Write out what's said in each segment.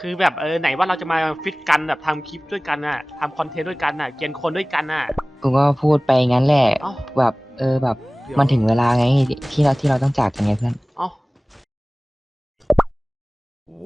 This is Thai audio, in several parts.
คือแบบเออไหนว่าเราจะมาฟิตกันแบบทำคลิปด้วยกันน่ะทำคอนเทนต์ด้วยกันน่ะเกณฑ์คนด้วยกันน่ะกูก็พูดไปงั้นแหละ เอ้าแบบ เออแบบ เดี๋ยวมันถึงเวลาไงที่เราที่เราต้องจากกันไงเพื่อน เอ้า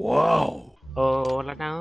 ว้าวเออแล้วนะ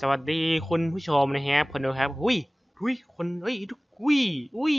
สวัสดีคุณผู้ชมนะครับคนดูครับ หุ้ยหุ้ยคนเฮ้ยทุก หุ้ยอุ้ย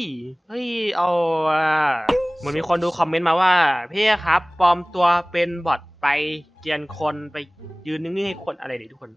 เฮ้ยเอาอะเหมือนมีคนดูคอมเมนต์มาว่าพี่ครับปลอมตัวเป็นบอทไปเกรียนคนไปยืนนิ่งๆให้คนอะไรดิทุกคน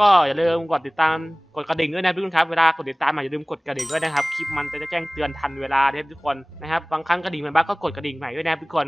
ก็อย่าลืมกดติดตามกดกระดิ่งด้วยนะทุกคนครับเวลากดติดตามมาอย่าลืมกดกระดิ่งด้วยนะครับคลิปมันจะแจ้งเตือนทันเวลานะครับทุกคนนะครับบางครั้งกระดิ่งมันบ้าก็กดกระดิ่งใหม่ด้วยนะครับทุกคน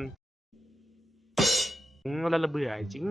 อืมแล้วเราเบื่อจริง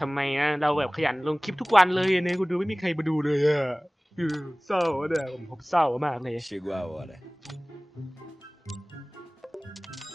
ทำไมนะเราแบบขยันลงคลิปทุกวันเลยเนี่ยกูดูไม่มีใครมาดูเลยอะเออเศร้าอะเนี่ยผมผมเศร้ามากเลย Chegou a hora.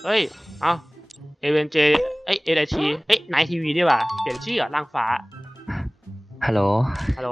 เฮ้ย เอาเอเวนเจเอ้ยเอไอทีเอ้ยไนทีวีดีกว่าเปลี่ยนชื่ออะล่างฟ้า ฮัลโหลฮัลโหล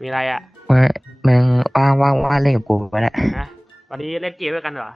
มีอะไรอะมึงมึงว่างว่างว่างเล่นกับกูไหมเนี่ยนะวันนี้เล่นเกมด้วยกันเหรอ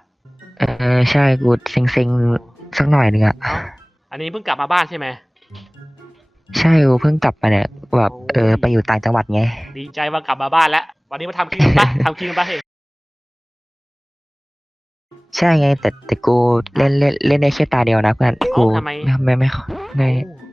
เออใช่กูเซ็งเซ็งๆสักหน่อยหนึ่งอะเอ้า อันนี้เพิ่งกลับมาบ้านใช่ไหม ใช่กูเพิ่งกลับมาเนี่ยแบบเออไปอยู่ต่างจังหวัดไง ดีใจว่ากลับมาบ้านแล้ว วันนี้มาทำคลิปกันปะทำคลิปกันปะเฮ้ยใช่ไง แต่แต่กูเล่นเล่นเล่นได้แค่ตาเดียวนะเพื่อนกูไม่ไม่ไม่ไม่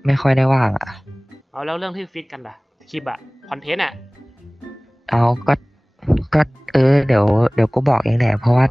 ไม่ค่อยได้ว่างอะเอาแล้วเรื่องที่ฟิตกันล่ะ คลิปอะคอนเทนต์อะเอาก็ก็เออเดี๋ยวเดี๋ยวกูบอกเองแหละเพราะว่า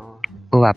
กูแบบ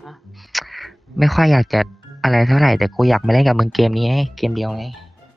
ไม่ค่อยอยากจะอะไรเท่าไหร่แต่กูอยากมาเล่นกับมึงเกมนี้ไงเกมเดียวไง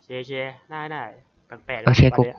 เชเชได้ได้แปลกๆโอเคกูวันนี้ย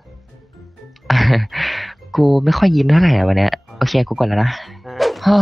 กูไม่ค่อยยิ้มเท่าไหร่อะวันเนี้ยโอเคกูกดแล้วนะอ่าเฮ้ย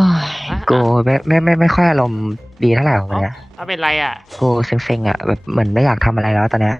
อะกูไม่ไม่ไม่ไม่ค่อยอารมณ์ดีเท่าไหร่วันเนี้ยเอาเป็นไรอะกูเซ็งๆอะแบบเหมือนไม่อยากทำอะไรแล้วตอนเนี้ย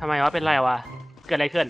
ทำไมวะเป็นไรวะเกิดอะไรขึ้น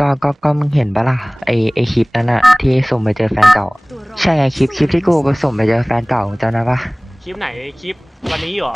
ก็ก็ก็มึงเห็นปะล่ะไอไอคลิปนั้นอะที่ส่งไปเจอแฟนเก่าอะใช่ไงคลิปคลิปที่กูไปส่งไปเจอแฟนเก่าจำได้ปะคลิปไหนคลิปวันนี้เหรอ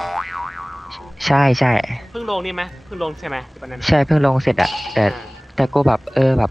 ใช่ใช่เพิ่งลงนี่ไหมเพิ่งลงใช่ไหมวันนั้นใช่เพิ่งลงเสร็จอะแต่ อ่าแต่กูแบบเออแบบ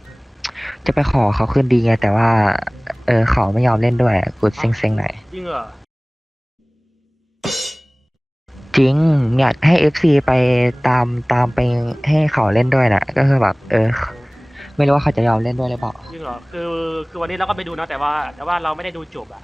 จะไปขอเขาคืนดีไงแต่ว่า เออเขาไม่ยอมเล่นด้วยอะกูเซ็งๆหน่อยจริงเหรอจริงอยากให้ FC ไปตามตามไปให้เขาเล่นด้วยนะก็คือแบบเออ ไม่รู้ว่าเขาจะยอมเล่นด้วยหรือเปล่าจริงเหรอคือคือวันนี้เราก็ไปดูเนาะแต่ว่า แต่ว่าเราไม่ได้ดูจบอะ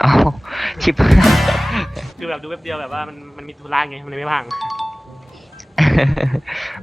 เอ้าคลิปคือแบบดูแป๊บเดียวแบบว่ามันมันมีธุระไงมันเลยไม่ว่าง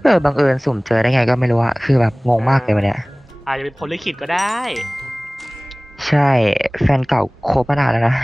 เออบังเอิญสุ่มเจอได้ไงก็ไม่รู้อะคือแบบงงมากเลยวันเนี้ยอาจจะเป็นผลลิขิตก็ได้ใช่แฟนเก่าโคบมานานแล้วนะ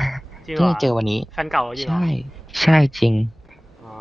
จริงเหรเพิ่งอเจอวันนี้ แฟนเก่าจริงเหรอใช่ ใช่จริงอ๋อ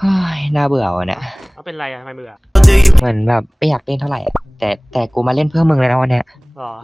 เฮ้ยน่าเบื่อวันเนี้ยเอาเป็นไรอะทำไมเบื่อเหมือนแบบไม่อยากเล่นเท่าไหร่อะแต่แต่กูมาเล่นเพื่อมึงเลยนะวันเนี้ยหรอ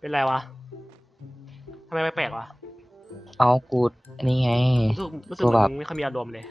เป็นไรวะทำไมแปลกๆวะเอากูนี่ไง รู้สึกรู้สึกตัวเหมืแบอบนมึงไม่ค่อยมีอารมณ์เลย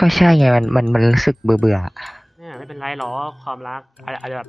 ก็ใช่ไงมันมันมันรู้สึกเบื่อเบื่อเนี่ยไม่เป็นไรหรอความรักอาจจะอาจจะแบบ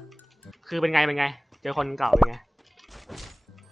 คือเป็นไงเป็นไง เจอคนเก่าเป็นไง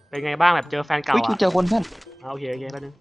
เป็นไงบ้างแบบเจอแฟนๆเก่าอุ้ยกูอะเจอคนเพื่อนอ่าโอเคโอเคแป๊บนึง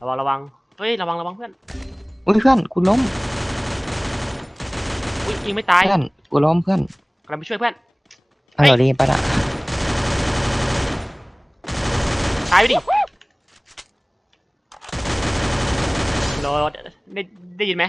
ระวังระวังเฮ้ยระวังระวังเพื่อนอุ้ยเพื่อนกูล้มอุ้ยยิงไม่ตายเพื่อนกูล้มเพื่อนกำลังไปช่วยเพื่อนฮัลโหลได้ยินปะน่ะตายไปดิ โหลได้ได้ยินไหม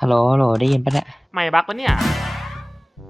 ฮัลโหลฮัลโหลได้ยินปะเนี่ยไม่บักปะเนี่ย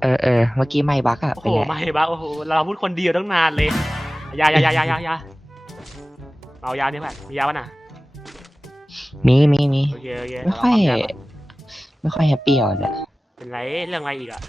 เออเออเมื่อกี้ไม่บักอะโอ้เป็นโหไงไม่บักโอ้โหเราพูดคนเดียวตั้งนานเลยอยาอยาอยาอยาอยาอยาเอายาเนี่ยเพื่อนมียาวะน่ะมีมีมีโอเคโอเคไม่ค่อย เาความยาก่อนไม่ค่อยแฮปปี้อะเนี่ยเป็นไรเรื่องอะไรอีกอะ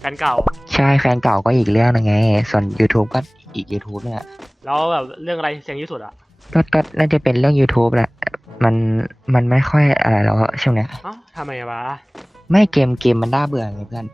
แฟนเก่าใช่แฟนเก่าก็อีกเรื่องนึงไง ส่วน YouTube ก็อีก YouTube เนี่ยแล้วแบบเรื่องอะไรเสียงที่สุดอะก็ก็น่าจะเป็นเรื่อง YouTube แหละ มันมันไม่ค่อยอะไรแล้วอะช่วงเนี้ยเอ้าทำไมวะไม่เกมเกมมันน่าเบื่อไงเพื่อน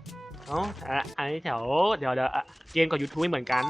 เอ้าอะอันนี้แถวเดี๋ยวเดี๋ยวอะเกมกับ YouTube ไม่เหมือนกัน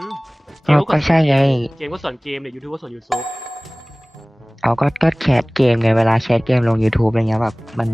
เกก็มก็ใช่ไงเกมก็ส่วนเกมเดี๋ยว YouTube ก็ส่วน YouTube เอาก็ก็แคสเกมไงเวลาแคสเกมลง YouTube อะไรเงี้ยแบบมัน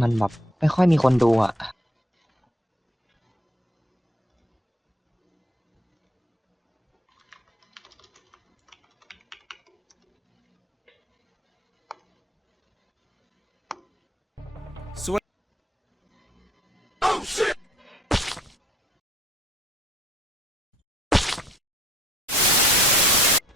มันแบบไม่ค่อยมีคนดูอะ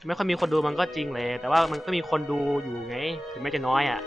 ไม่ค่อยมีคนดูมันก็จริงเลย แต่ว่ามันก็มีคนดูอยู่ไง ถึงแม้จะน้อยอะ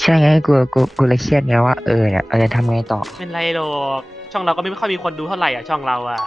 ใช่ไงกูกูกูเลยเครียดไงว่าเออเนี่ยเราจะทำไงต่อ เป็นไรหรอกช่องเราก็ไม่ค่อยมีคนดูเท่าไหร่อะช่องเราอะ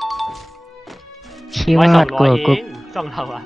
คิดร้อยว่าสองร้กูอยเอกู งช่องเราอะ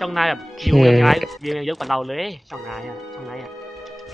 ช่องนายแบบโอเควิวยังไงวิวยังเยอะกว่าเราเลยช่องนายอะช่องนายอะ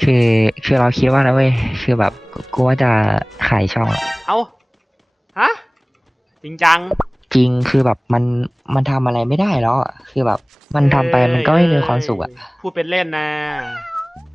คือคือเราคิดว่านะเว้ยคือแบบกูกูว่าจะขายช่องเอาฮะจริงจัง จริงคือแบบมันมันทำอะไรไม่ได้แล้วอะคือแบบ มันทำไปมันก็ไม่มีความสุขอะพูดเป็นเล่นนะ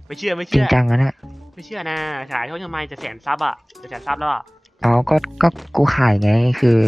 ไม่เชื่อไม่จริเชื่งอ จังนะเนี่ยไม่เชื่อนะขายเขาทำไมจะแสนซับอะจะแสนซับแล้วอะเอาก็ก็กูขายไงคือ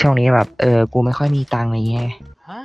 ช่วงนี้แบบเออกูไม่ค่อยมีตังค์อะไรเงี้ยฮะ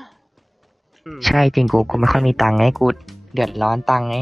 อืมใช่จริงกูกูไม่ค่อยมีตังค์ไงกูเดือดร้อนตังค์ไง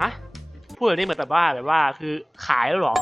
ฮะพูดแบบนี้เหมือนแบบว่าแบบว่าคือขายแล้วเหรอ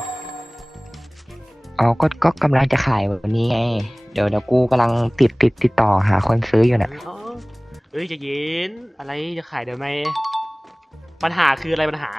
เอาก็ก็กำลังจะขายวันนี้ไง เดี๋ยวเดี๋ยวกูกำลังติดติดติดต่อหาคนซื้ออยู่น่ะ อ๋อเอ้ยใจะเย็น อะไรจะขายเดี๋ยวไหมปัญหาคืออะไรปัญหา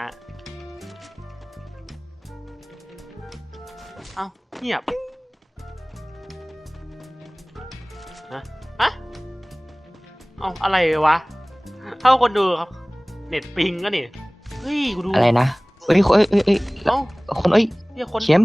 เอ้าเงียบฮะฮะเอ้าอะไรวะเท่าคนดูครับ เน็ตปิงก็นี่เฮ้ยกูดูอะไรนะเอ้ยเอ้ยเอ้ยเอ้ยเอ้าคนเอ้ยเนี่ยคน เข็ม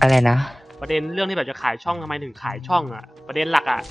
อะไรนะ ประเด็นเรื่องที่แบบจะขายช่องทำไมถึงขายช่องอะประเด็นหลักอะ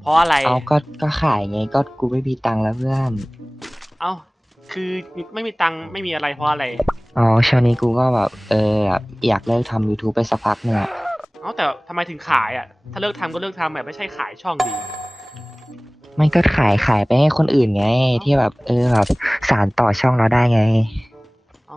เพราะอะไร เอาก็ก็ขายไงก็กูไม่มีตังค์แล้วเพื่อน เอ้า คือไม่มีตังค์ไม่มีอะไรเพราะอะไร อ๋อช่วงนี้กูก็แบบเออแบบอยากเลิกทำ YouTube ไปสักพักเนี่ย เอ้าแต่ทำไมถึงขายอะถ้าเลิกทำก็เลิกทำแบบไม่ใช่ขายช่องดีมันก็ขายขายไปให้คนอื่นไง ที่แบบเออแบบสารต่อช่องเราได้ไง เอ้า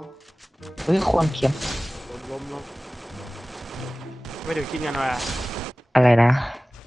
เฮ้ยคนเข็มล้มล้มล้ม ไม่ถึงคิดงั้นวะอะไรนะ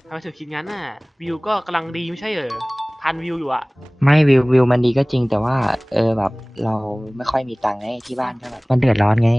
ทำไมถึงคิดงั้นน่ะ วิวก็กำลังดีไม่ใช่เหรอพันวิวอยู่อะไม่วิววิวมันดีก็จริงแต่ว่า เออแบบเราไม่ค่อยมีตังค์ไงที่บ้านก็แบบมันเดือดร้อนไง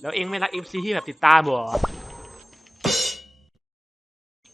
แล้วเองไม่รักเอฟซีที่แบบติดตามบ่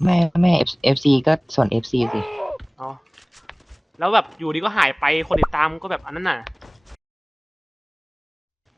แม่แม่เอฟซีก็ส่วนเอฟซีสิเอ้าแล้วแบบอยู่ดีก็หายไปคนติดตามก็แบบอันนั้นน่ะ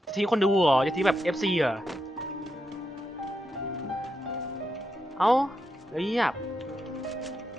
จะทิ้งคนดูเหรอจะทิ้งแบบเอฟซีเหรอ เอ้าแล้วเงียบ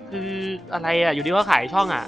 คืออะไรอะอยู่ดีก็ขายช่องอะ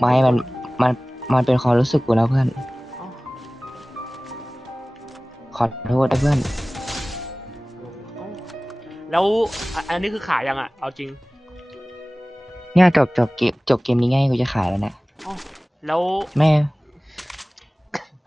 ไม่ มัน มัน มันเป็นความรู้สึกกูนะเพื่อนเอ้าขอโทษนะเพื่อนเอ้าแล้วอะอันนี้คือขายยังอะเอาจริง เนี่ยจบจบเกมจบเกมนี้ไง่ายกูจะขายแล้วเนี่ยแล้วแม่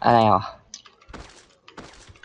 อะไรอะ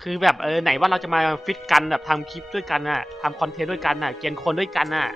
คือแบบเออไหนว่าเราจะมาฟิตกันแบบทำคลิปด้วยกันน่ะทำคอนเทนต์ด้วยกันน่ะเกณฑ์คนด้วยกันน่ะ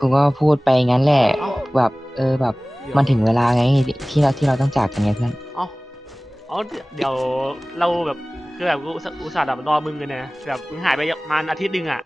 กูก็พูดไปงั้นแหละ เอ้าแบบเออแบบเดี๋ยวมันถึงเวลาไงที่เราที่เราต้องจากกันไงเพื่อน เอ้าเอ๋อเดี๋ยวเราแบบคือแบบกูอุตส่าห์อุตส่าห์แบบรอมึงเลยนะแบบมึงหายไปประมาณอาทิตย์หนึ่งอะ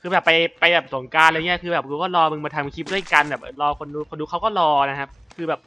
คือแบบไปไปแบบสงกรารอะไรเงี้ยคือแบบกูก็รอมึงมาทำคลิปด้วยกันแบบรอคนดูคนดูเขาก็รอนะครับ คือแบบ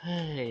เฮ้ย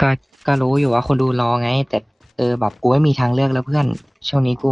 ก็ก็รู้อยู่ว่าคนดูรอไง แต่ เออแบบกูไม่มีทางเลือกแล้วเพื่อน ช่วงนี้กู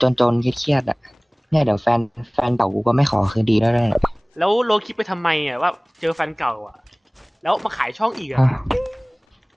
จนจนๆเครียดๆอะเนี่ยเดี๋ยวแฟนแฟนเก่ากูก็ไม่ขอคืนดีแล้วด้วยเนี่ยแล้วโลคลิปไปทำไมอะว่า เจอแฟนเก่าอะ แล้วมาขายช่องอีกอะเอา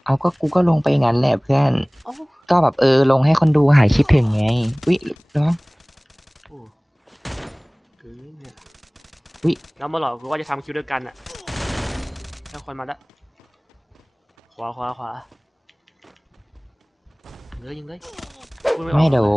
เอาก็กูก็ลงไปงั้นแหละเพื่อนเอ้าก็แบบเออลงให้คนดูหายคิดถึงไงวิร้องโอ้คือเนี่ยอุ๊ย แล้วมาหลอกกูว่าจะทำคลิปด้วยกันอะแล้วคนมาละขวาขวาขวายิ งเลยยิงเลยพูออกไม่เดี๋ยว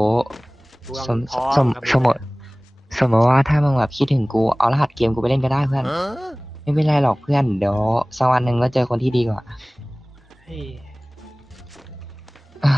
กูกำลังสมท้อสมกับสมมติสมมติว่าถ้ามึงแบบคิดถึงกูเอารหัสเกมกูไปเล่นก็ได้เพื่อน ไม่เป็นไรหรอกเพื่อนเดี๋ยวสักวันหนึ่งก็เจอคนที่ดีกว่าเฮ้ยอะ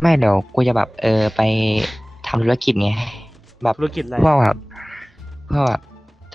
ไม่เดี๋ยวกูจะแบบเออไปทำธุรกิจไงแบบธุรกิจอะไรพวกแบบพวกแบบ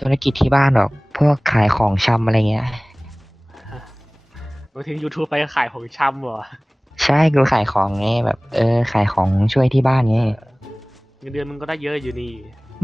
ธุรกิจที่บ้านหรอกพวกขายของชำอะไรเงี้ย มาถึง YouTube ไปขายของชำเหรอใช่กูขายของไงแบบ เออ ขายของช่วยที่บ้านไงเงินเดือนมึงก็ได้เยอะอยู่นี่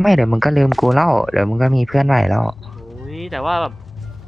ไม่เดี๋ยวมึงก็ลืมกูแล้วเดี๋ยวมึงก็มีเพื่อนใหม่แล้วโอ้ยแต่ว่าแบบ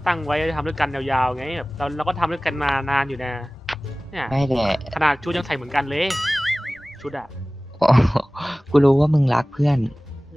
ตั้งไว้จะทำด้วยกันยาวๆไงแบบเราเราก็ทำด้วยกันมานานอยู่นะ เนี่ยไม่แต่ขนาดชุดยังใส่เหมือนกันเลย ชุดอะโอ้โหกูรู้ว่ามึงรักเพื่อน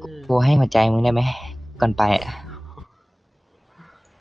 เออกูให้หัวใจมึงได้ไหมก่อนไปอะ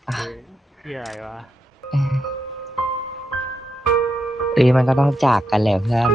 เออเฮียอะไรวะ เอ้ยมันก็ต้องจากกันแหละเพื่อน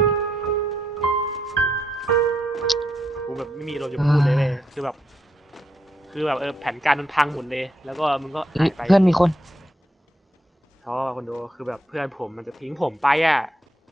กูแบบไม่มีอารมณ์จะพูดเลยเว้ยคือแบบ คือแบบเออแผนการมันพังหมดเลย แล้วก็มึงก็เอ้หายยไปเพื่อนมีคนท้ออะคนดูคือแบบเพื่อนผมมันจะทิ้งผมไปอะ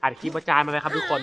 อัดคลิปประจานมาเลยครับทุกคน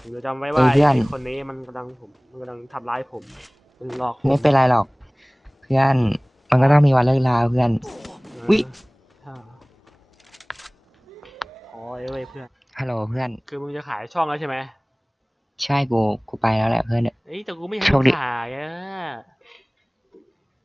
ผมจะจำไว้ว่าเออเพื่อนไอ้คนนี้มันกำลังผมมันกำลังทำร้ายผมมันหลอกผมไม่เป็นไรหรอก เพื่อน มันก็ต้องมีวันเลิกลาเพื่อนอุ๊ย เออโอ้ยเว้ยเพื่อน ฮัลโหลเพื่อน คือมึงจะขายช่องแล้วใช่ไหมใช่กูกูไปแล้วแหละเพื่อน เอ้ยแต่กูไม่อยากโชคให้ดี ขายอะ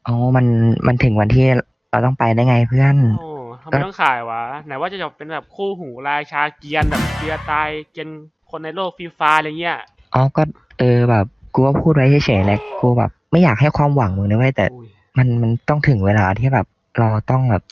อ๋อมันมันถึงวันที่เราต้องไปได้ไงเพื่อน โอ้ทำไมต้องขายวะไหนว่าจะเป็นแบบคู่หูราชาเกียนแบบเกียร์ตายเกียนคนในโลกฟรีไฟาอะไรเงี้ยอ๋อก็เออแบบกูก็พูดไว้เฉยๆแหละกูแบบไม่อยากให้ความหวังมึงนะเว้ยแต่ อุ้ยมันมันต้องถึงเวลาที่แบบเราต้องแบบ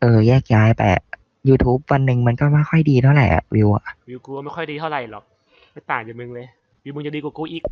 เออแยกย้ายไปอะ YouTube วันหนึ่งมันก็ไม่ค่อยดีเท่าไหร่อะวิวอะวิวกูไม่ค่อยดีเท่าไหร่หรอกไม่ต่างจากมึงเลยวิวมึงจะดีกว่ากูอีก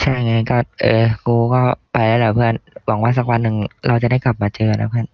ใช่ไงก็ เออ กูก็ไปแล้วแหละเพื่อน หวังว่าสักวันหนึ่งเราจะได้กลับมาเจอนะเพื่อน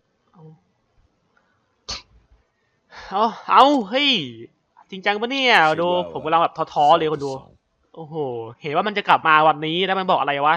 เอาเอาเฮ้ยจริงจังปะเนี่ยดู ผมกำลังแบบท้อๆเลยคนดู โอ้โห เห็นว่ามันจะกลับมาวันนี้แล้วมันบอกอะไรวะ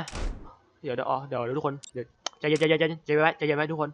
เดี๋ยวเดี๋ยวอ๋อเดี๋ยวเดี๋ยวทุกคนเดี๋ยวใจเย็นใจเย็นใจเย็นใจเย็นไว้ใจเย็นไว้ทุกคน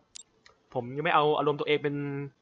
ผมยังไม่เอาอารมณ์ตัวเองเป็น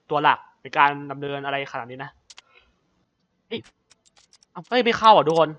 ตัวหลักในการดำเนินอะไรขนาดนี้นะเฮ้ยเฮ้ยไม่เข้าอะทุกคน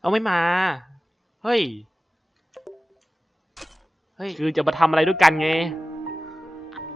เอาไม่มา เฮ้ย เฮ้ย คือจะมาทำอะไรด้วยกันไง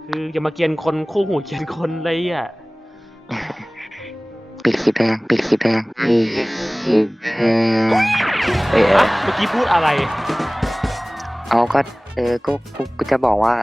คือจะมาเกียนคนคู่หูเกียนคนเลยอะปิดคลิปแรงปิดคลิปแรงเออเออเออเอออะเมื่อกี้พูดอะไร เอาก็ เออก็กูจะบอกว่า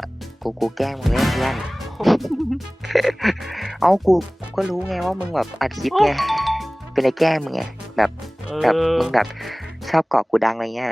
กูกูแกล้งมึงเล่นเพื่อนเอากูกูก็รู้ไงว่ามึงแบบอัดคลิปไงเป็นอะไรแกล้งมึงไงแบบเอแบบอมึงแบบชอบเกาะกูดังอะไรเงี้ย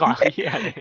ก่อนเฮียเลย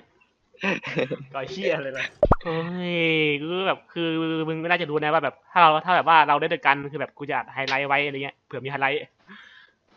ก่อนเฮียเลยนะเฮ้ยคือแบบคือมึงไม่น่าจะรู้นะว่าแบบ ถ้าเราถ้าแบบว่าเราได้ด้วยกันคือแบบกูจะอัดไฮไลท์ไว้อะไรเงี้ยเผื่อมีไฮไลท์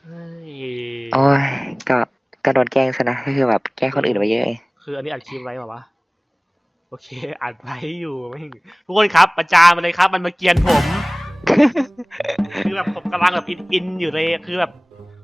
เฮ้ยโอ้ยก็ก็โดนแกล้งซะนะก็คือแบบแกล้งคนอื่นไปเยอะไงคืออันนี้อัดคลิปไว้เปล่าวะ โอเคอัดไว้อยู่ไม่งทุกคนครับ ประจานมาเลยครับ มันมาเกรียนผม คือแบบผมกำลังแบบอินอินอยู่เลยคือแบบ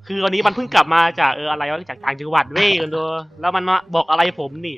คือวันนี้มันเพิ่งกลับมาจากเอออะไรวะจากต่างจังหวัดเว้ยกันดูแล้วมันมาบอกอะไรผมนี่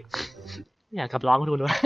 อยากขับร้องคุณดูด้วย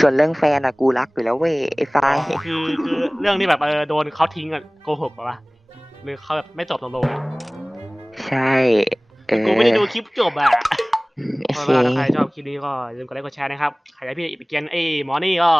ส่วนเรื่องแฟนอะกูรักอยู่แล้วเว้ยไอ้ไฟล์คือคือเรื่องนี้แบบเออโดนเขาทิ้งอะโกหกปะวะหรือเขาแบบไม่จบตกลงอะใช่เออกูไม่ได้ดูคลิปจบอะ โอเพราะเคว่าถ้าใครชอบคลิปนี้ก็อย่าลืมกดไลค์กดแชร์นะครับใครอยากให้พี่ไปเกียนไอ้หมอนี่ก็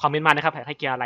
คอมเมนต์มานะครับอยากให้เกียร์อะไร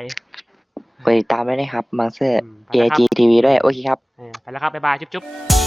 ไปตามได้นะครับมังเซอร์อืมไปเอแล้วครับจีทีวีด้วย โอเคครับเออไปแล้วครับ บ๊ายบาย จุ๊บจุ๊บ